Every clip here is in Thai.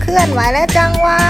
เคลื่อนไหวและจังหวะ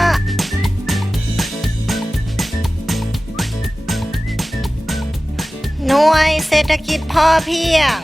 หน่วยเศรษฐกิจพอเพียง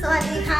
สวัสดีค่ะ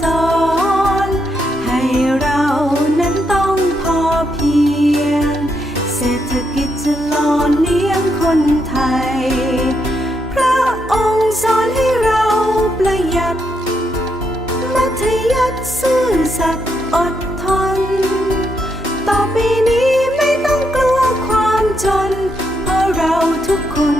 สอน ให้เรานั้นต้องพอเพียง เศรษฐกิจจะหล่อเลี้ยงคนไทย พระองค์สอนให้เราประหยัด มัธยัติซื่อสัตย์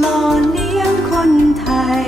หล่อเลี้ยงคนไทย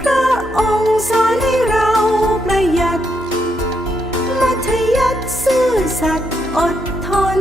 พระองค์สอนให้เราประหยัด มัธยัติซื่อสัตย์อดทน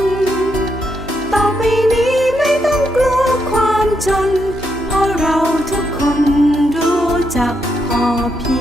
ต่อไปนี้ไม่ต้องกลัวความจน เพราะเราทุกคนรู้จักพอเพียง